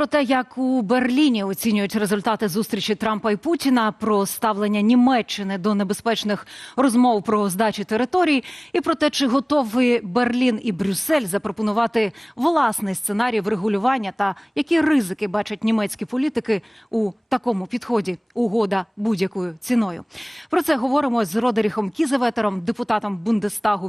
Про те, як у Берліні оцінюють результати зустрічі Трампа і Путіна, про ставлення Німеччини до небезпечних розмов про здачі територій, і про те, чи готові Берлін і Брюссель запропонувати власний сценарій врегулювання та які ризики бачать німецькі політики у такому підході. Угода будь-якою ціною. Про це говоримо з Родеріхом Кізеветером, депутатом Бундестагу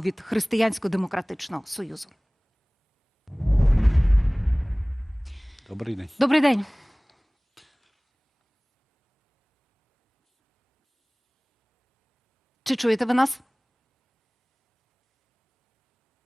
від Християнсько-демократичного союзу. Добрий день. Добрий день. Чи чуєте ви нас?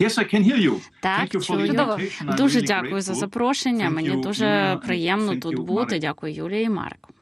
Yes, I can hear you. Так, you чую. Чудово. Дуже really дякую за запрошення. Thank Мені you, дуже приємно тут you, бути. Дякую, Юлія і Марку.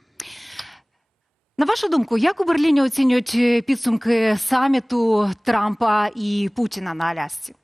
На вашу думку, як у Берліні оцінюють е, підсумки саміту Трампа і Путіна на Алясці?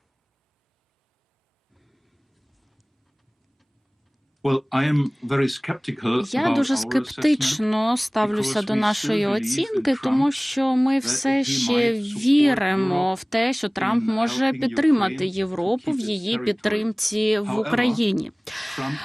Я дуже скептично ставлюся до нашої оцінки, тому що ми все ще віримо в те, що Трамп може підтримати Європу в її підтримці в Україні.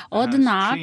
Однак.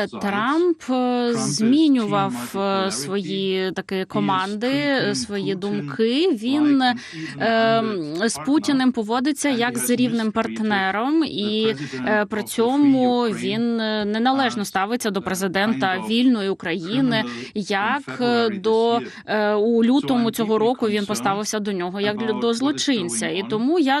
Трамп е, змінював е, свої такі команди, е, свої думки. Він е, з. Путіним поводиться як з рівним партнером, і е, при цьому він е, неналежно ставиться до uh, президента вільної України, як е, до е, у лютому цього року він поставився до нього як до злочинця. І тому я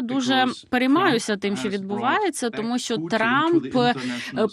дуже переймаюся тим, що відбувається, тому що Трамп е,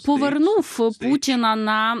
повернув Путіна на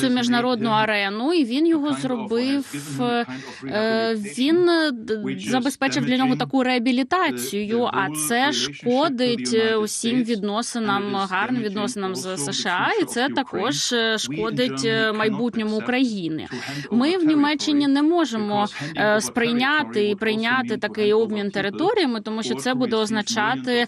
цю міжнародну арену, і він його зробив. е, е. Він е, забезпечив для нього таку реабілітацію, а це шкодить е, усім відносинам, гарним відносинам з the США, і це також е, шкодить е, майбутньому України. Ми в Німеччині не можемо е, сприйняти і прийняти такий обмін територіями, тому що це буде означати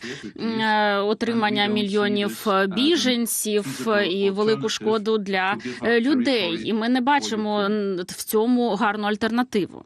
отримання мільйонів біженців і велику шкоду для людей. І ми не бачимо в цьому гарну альтернативу.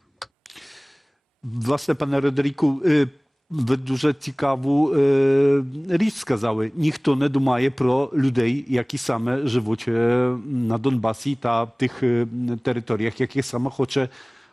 Власне, пане Родеріку, дуже цікаву е, річ сказали. Ніхто не думає про людей, які саме живуть е, на Донбасі та тих е, територіях, які саме хоче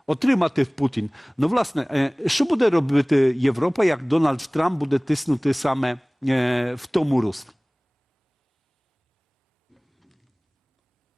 отримати Путін. Ну, власне, е, що буде робити Європа, як Дональд Трамп буде тиснути саме е, в тому руслі?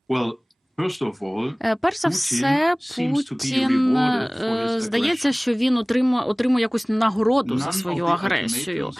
Well, Е, Перш за все, Путін е, здається, що він отримує отримує якусь нагороду за свою агресію.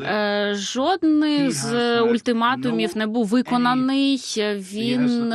Е, Жодний з ультиматумів не був виконаний. Він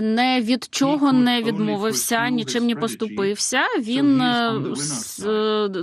не від чого не відмовився, нічим не поступився. Він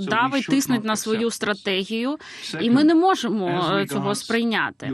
давить, тиснуть на свою стратегію, і ми не можемо цього сприйняти.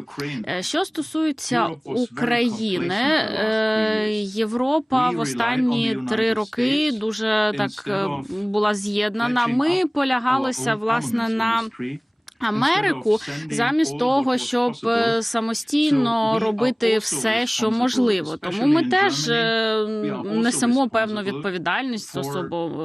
Що стосується України, е. Європа в останні три роки дуже так е, була з'єднана. Ми полягалися власне на. Америку замість того, щоб е, самостійно робити все, що можливо. Тому ми теж е, несемо певну відповідальність,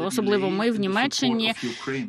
особливо ми в Німеччині.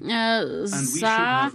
е, За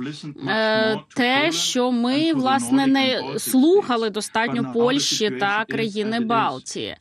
е, те, що ми власне не слухали достатньо Польщі та країни. Балтії.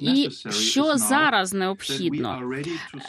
І що зараз необхідно?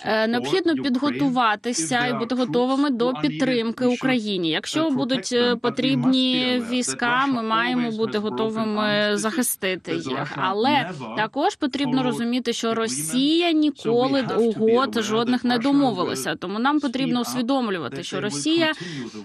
Е, Необхідно підготуватися і бути готовими до підтримки Україні. Якщо uh, будуть е, потрібні війська, ми маємо бути готовими захистити їх. Але також потрібно розуміти, що. Росія ніколи угод жодних не домовилася. Тому нам потрібно усвідомлювати, що Росія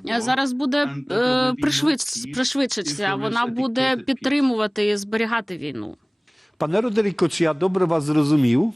е, зараз буде and that there е, will be no пришвидш, peace if пришвидшиться. there is Вона буде підтримувати і зберігати війну. Пане Родеріко, чи я добре вас зрозумів?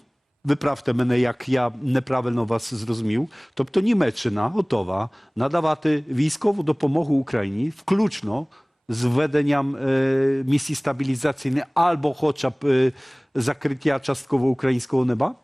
Виправте мене, як я неправильно вас зрозумів. Тобто Німеччина готова надавати військову допомогу Україні, включно з введенням е, місій стабілізаційної або хоча б е, закриття частково українського неба?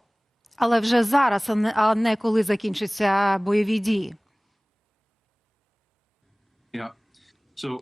Але вже зараз, а не, а не коли закінчаться бойові дії. Yeah. So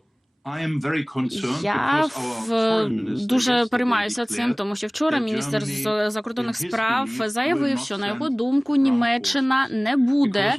Я в дуже переймаюся цим, тому що вчора міністр з закордонних справ заявив, що на його думку Німеччина не буде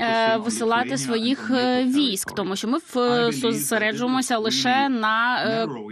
е, висилати своїх е, військ, тому що ми зосереджуємося лише на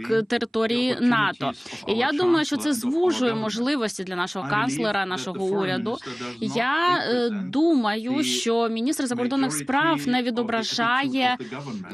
е, території НАТО. І я думаю, що це звужує можливості для нашого канцлера, нашого уряду. Я е, думаю, що міністр закордонних справ не відображає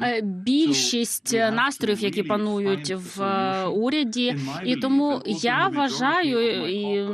е, більшість настроїв, які панують в е, уряді, і тому я вважаю, і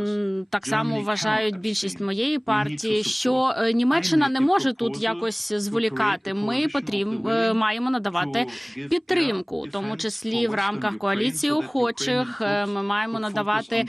так само вважають більшість моєї партії, що е, Німеччина не може тут якось зволікати. Ми потріб, е, маємо надавати підтримку, в тому числі в рамках коаліції охочих. Ми маємо надавати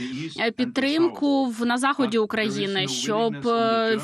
підтримку в на заході України, щоб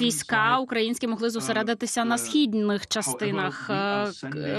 війська українські могли зосередитися на східних частинах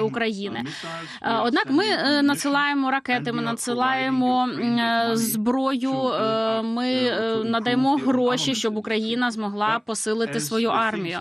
України. Е, Однак ми е, надсилаємо ракети, ми надсилаємо е, зброю. е, Ми е, надаємо гроші, щоб Україна змогла посилити свою армію.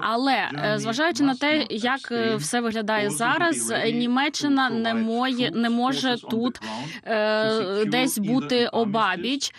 Але е, зважаючи на те, як е, все виглядає зараз, е, Німеччина не моє не може тут е, десь бути обабіч.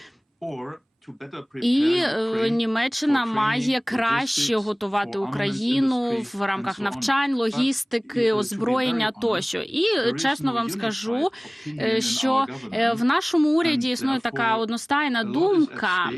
І е, Німеччина має краще готувати Україну в рамках навчань, логістики, озброєння тощо. І чесно вам скажу, е, що е, в нашому уряді існує така одностайна думка,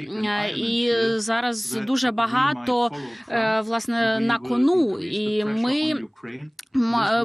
і зараз дуже багато власне на кону, і ми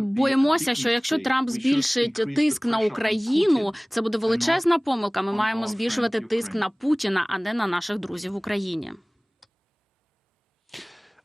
боїмося, що якщо Трамп збільшить тиск на Україну, це буде величезна помилка. Ми маємо збільшувати тиск на Путіна, а не на наших друзів в Україні.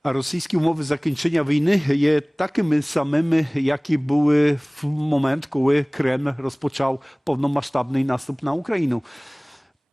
A rosyjskie umowy zakończenia wojny je takimi samymi, jakie były w moment, kiedy Kreml rozpoczął повномасштабний наступ на Україну.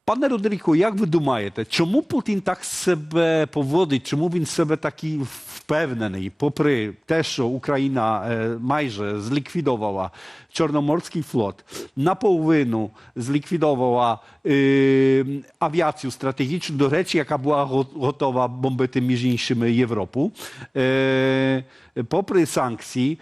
Пане Родеріко, як ви думаєте, чому Путін так себе поводить? Чому він себе такий впевнений, попри те, що Україна е, майже зліквідувала Чорноморський флот, наполовину зліквідувала е, авіацію стратегічну, до речі, яка була готова бомбити між іншими Європу, е, попри санкції,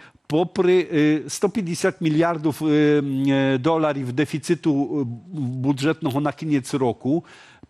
попри е, 150 мільярдів доларів дефіциту бюджетного на кінець року,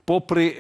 попри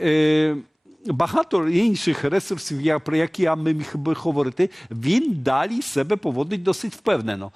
багато інших ресурсів, про які ми міг би говорити, він далі себе поводить досить впевнено.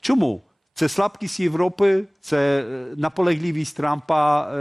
Чому? Це слабкість Європи, це наполегливість Трампа.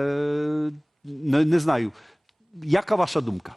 не знаю. Яка ваша думка?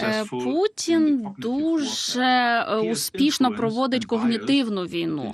Е, Путін дуже е, успішно проводить когнітивну війну.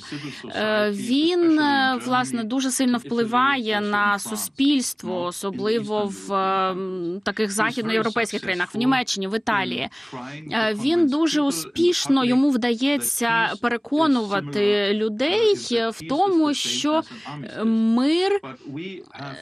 Е, Він е, власне дуже сильно впливає на суспільство, особливо в е, м, таких західноєвропейських країнах, в Німеччині, в Італії. Е, Він дуже успішно йому вдається переконувати людей в тому, що мир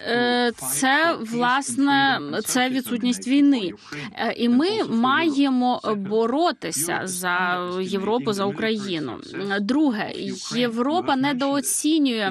е, це власне це відсутність війни. Е, І ми маємо боротися за Європу за Україну. Друге, Європа недооцінює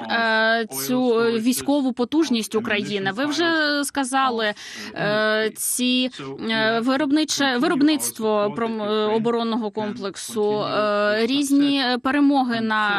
е, цю військову потужність України. Ви вже сказали е, ці е, виробниче виробництво е, оборонного комплексу, е, різні перемоги на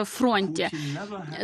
е, фронті.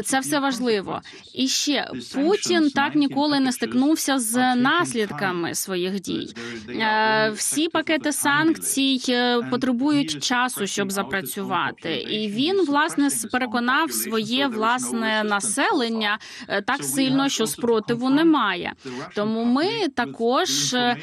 Це все важливо. І ще Путін так ніколи не стикнувся з наслідками своїх дій. Е, Всі пакети санкцій е, потребують часу, щоб запрацювати, і він власне переконав своє власне населення е, так сильно, що спротиву немає. Тому ми також е,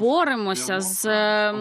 боремося з е,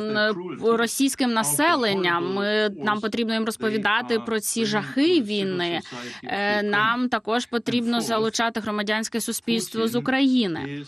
російським населенням. Нам потрібно їм розповідати про ці жахи війни. Е, Нам також потрібно залучати громадянське суспільство з України.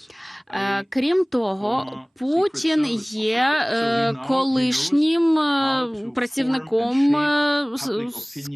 Е, Крім того, Путін є е, колишнім е, працівником е,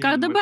КДБ,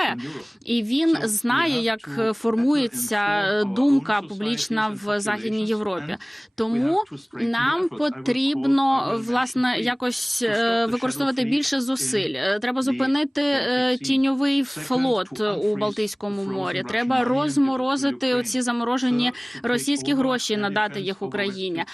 і він знає, як е, формується е, думка публічна в Західній Європі. Тому нам потрібно власне якось е, використовувати більше зусиль. Е, Треба зупинити е, тіньовий флот у Балтійському морі. Треба розморозити оці заморожені російські гроші, і надати їх Україні.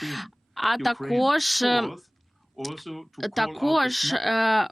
А також е, Також е,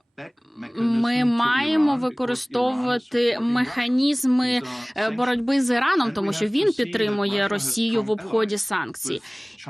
ми маємо використовувати механізми е, боротьби з Іраном, тому що він підтримує Росію в обході санкцій.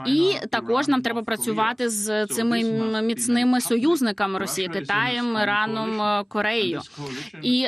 І також нам треба працювати з цими міцними союзниками Росії Китаєм, Іраном, Кореєю. І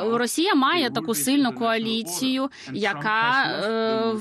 Росія має таку сильну коаліцію, яка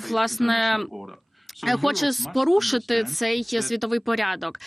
власне хоче порушити цей світовий порядок.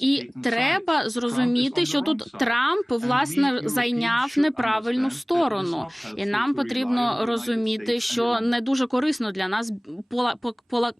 І треба зрозуміти, що тут Трамп власне зайняв неправильну сторону, і нам потрібно розуміти, що не дуже корисно для нас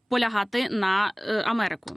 полягати на е, Америку.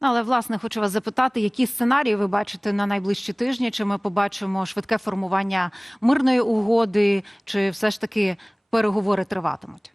Але власне хочу вас запитати, які сценарії ви бачите на найближчі тижні? Чи ми побачимо швидке формування мирної угоди, чи все ж таки переговори триватимуть?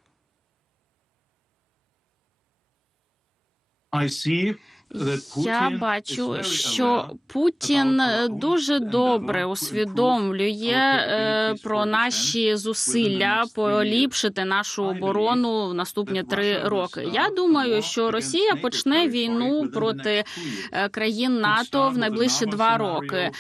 Я бачу, що Путін е, дуже добре усвідомлює е, про наші зусилля поліпшити нашу оборону в наступні три роки. Я думаю, що Росія почне війну проти е, країн НАТО в найближчі два роки.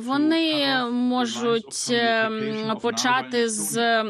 Вони можуть е, почати з.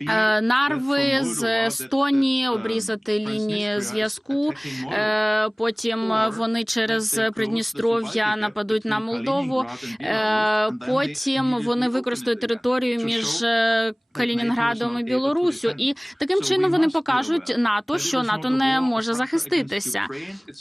Е, Нарви з Естонії обрізати лінії зв'язку. Е, Потім вони через Придністров'я нападуть на Молдову. Е, Потім вони використають територію між е, Калінінградом і Білоруссю. І таким чином вони покажуть НАТО, що НАТО не може захиститися.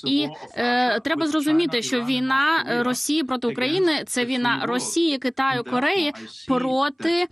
І е, треба зрозуміти, що війна е, Росії проти України це війна Росії, Китаю, Кореї проти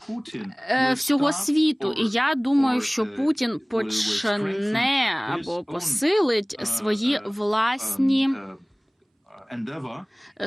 е, всього світу. І я думаю, що Путін почне або посилить свої власні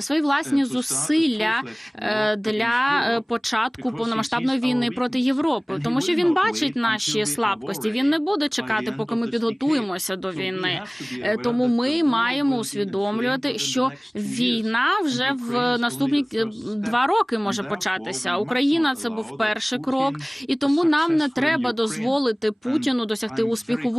свої власні зусилля е, для е, початку повномасштабної війни проти Європи, тому що він бачить наші слабкості. Він не буде чекати, поки ми підготуємося до війни. Е, Тому ми маємо усвідомлювати, що війна вже в наступні е, два роки може початися. Україна це був перший крок, і тому нам не треба дозволити Путіну досягти успіху в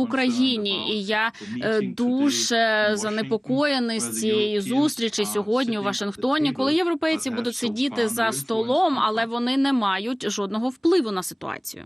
Україні. І я е, дуже занепокоєний з цієї зустрічі сьогодні у Вашингтоні, коли європейці будуть сидіти за столом, але вони не мають жодного впливу на ситуацію.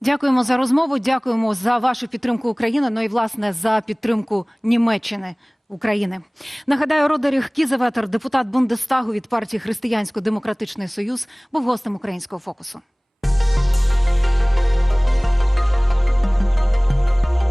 Дякуємо за розмову. Дякуємо за вашу підтримку України. Ну і власне за підтримку Німеччини. України нагадаю, Родеріх Кізеветер, депутат Бундестагу від партії Християнсько-демократичний союз, був гостем українського фокусу.